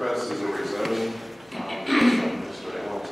request is a rezoning um, from Mr. Ailone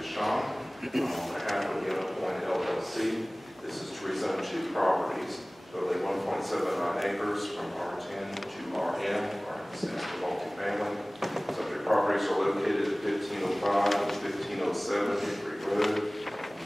Tichone on behalf of Yellow Point LLC. This is to rezone two properties totaling 1.79 acres from R10 to RM, or stands for multifamily. Subject properties are located at 1505 and 1507 Hickory Road.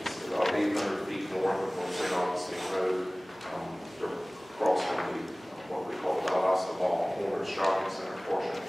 This is about 800 feet north of St. Augustine Road. Um, They're across from the, uh, what we call the Valdosta Mall Corner Shopping Center portion.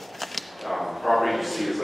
Um, Property you see is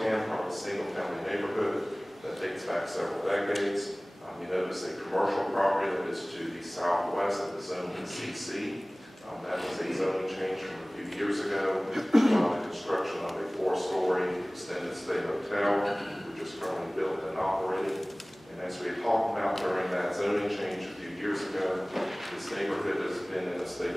owned R10, part of a single-family neighborhood that dates back several decades. Um, You notice a commercial property that is to the southwest of the zone in CC. Um, That was a zoning change from a few years ago, uh, the construction of a four-story extended stay hotel, which is currently built and operated. And as we talked about during that zoning change a few years ago, this neighborhood has been in a state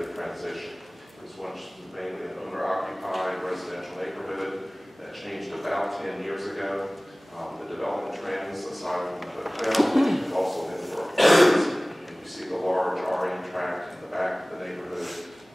of transition. It was once mainly an owner-occupied residential neighborhood that changed about 10 years ago. Um, The development trends, aside from the hotel, have also been for apartments. And you see the large RM tract in the back of the neighborhood,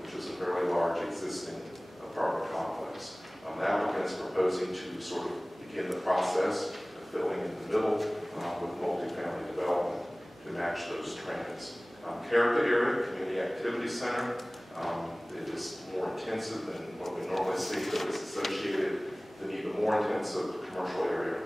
which is a fairly large existing apartment complex. Um, The applicant is proposing to sort of begin the process of filling in the middle uh, with multifamily development to match those trends. Um, Character area, community activity center, um, it is more intensive than what we normally see, but it's associated an even more intensive commercial area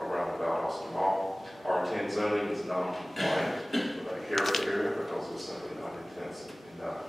around the Valdosta Mall. R10 zoning is non-compliant with a character area because it's simply not intensive enough.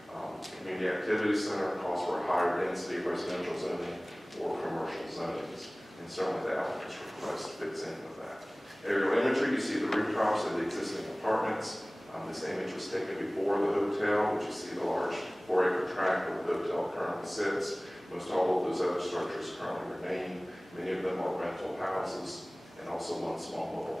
Um, Community activity center calls for a higher density residential zoning or commercial zonings, and certainly the applicant's request fits in with that. Aerial imagery, you see the rooftops of the existing apartments. Um, This image was taken before the hotel, which you see the large four-acre tract where the hotel currently sits. Most all of those other structures currently remain. Many of them are rental houses and also one small mobile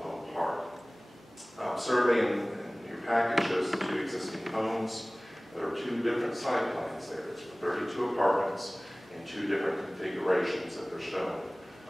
home park. Uh, Survey in your package shows the two existing homes. There are two different site plans there. It's 32 apartments in two different configurations that they're showing.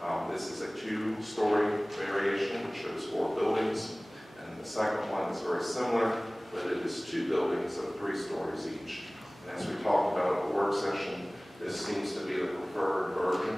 Um, This is a two-story variation, which shows four buildings. And the second one is very similar, but it is two buildings of three stories each. And as we talked about at the work session, this seems to be the preferred version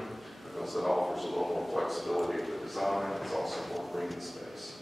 because it offers a little more flexibility of the design. It's also more green space.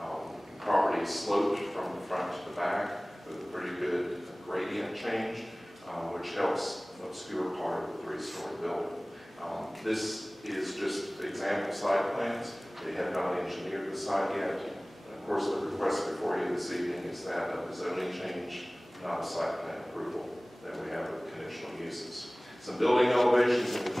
Um, the Property is sloped from the front to the back with a pretty good gradient change, um, which helps obscure part of the three-story building. Um, This is just example site plans. They have not engineered the site yet. And Of course, the request before you this evening is that of a zoning change, not a site plan approval that we have with conditional uses. Some building elevations in the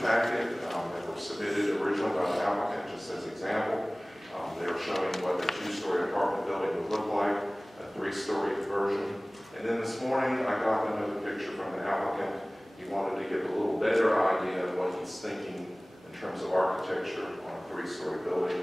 packet um, that were submitted originally by the applicant, just as example. Um, They are showing what a two-story apartment building would look like, a three-story version. And then this morning, I got another picture from the applicant. He wanted to get a little better idea of what he's thinking in terms of architecture on a three-story building.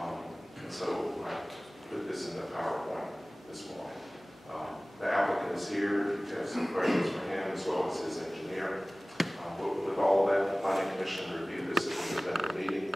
Um, And so I put this in the PowerPoint this morning. Um, The applicant is here, if you have some questions for him, as well as his engineer. Um, With with all that, the planning commission reviewed this at the independent meeting.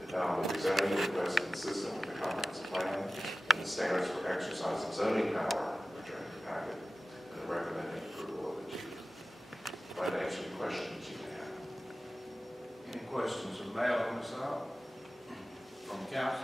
They found the zoning request consistent with the comprehensive plan and the standards for exercise of zoning power, which are in the packet, and the recommended approval of the chief. Try to answer any questions you may have. Any questions of Matt on this item? From council?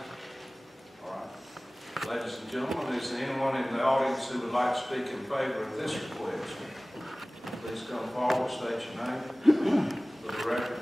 All right. Ladies and gentlemen, is there anyone in the audience who would like to speak in favor of this request? Please come forward, state your name for the record.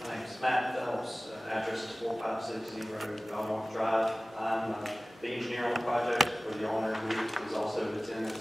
My name is Matt Phelps, uh, address is 4560 Belmont Drive. I'm uh, the engineer on the project for the owner who is also in attendance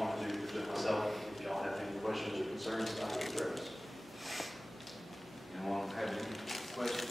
wanted to present myself. If y'all have any questions or concerns about the address. Anyone have any questions?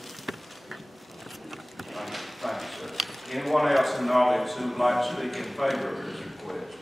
Thank you, sir. Anyone else in the audience who would like to speak in favor of this request?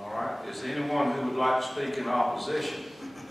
All right, is there anyone who would like to speak in opposition?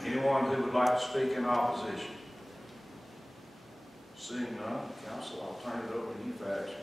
Anyone who would like to speak in opposition? Seeing none, council, I'll turn it over to you, for action.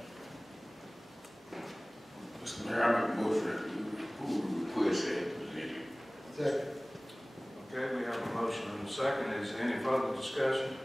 Mr. Mayor, I make a motion that we approve the request as presented. Second. Okay, we have a motion and a second. Is there any further discussion?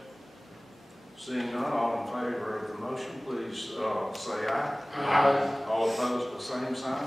Seeing none, all in favor of the motion, please, uh, say aye. Aye. All opposed, the same sign.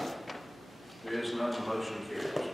There is none, the motion carries.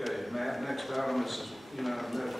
Okay, Matt. Next item is unanimous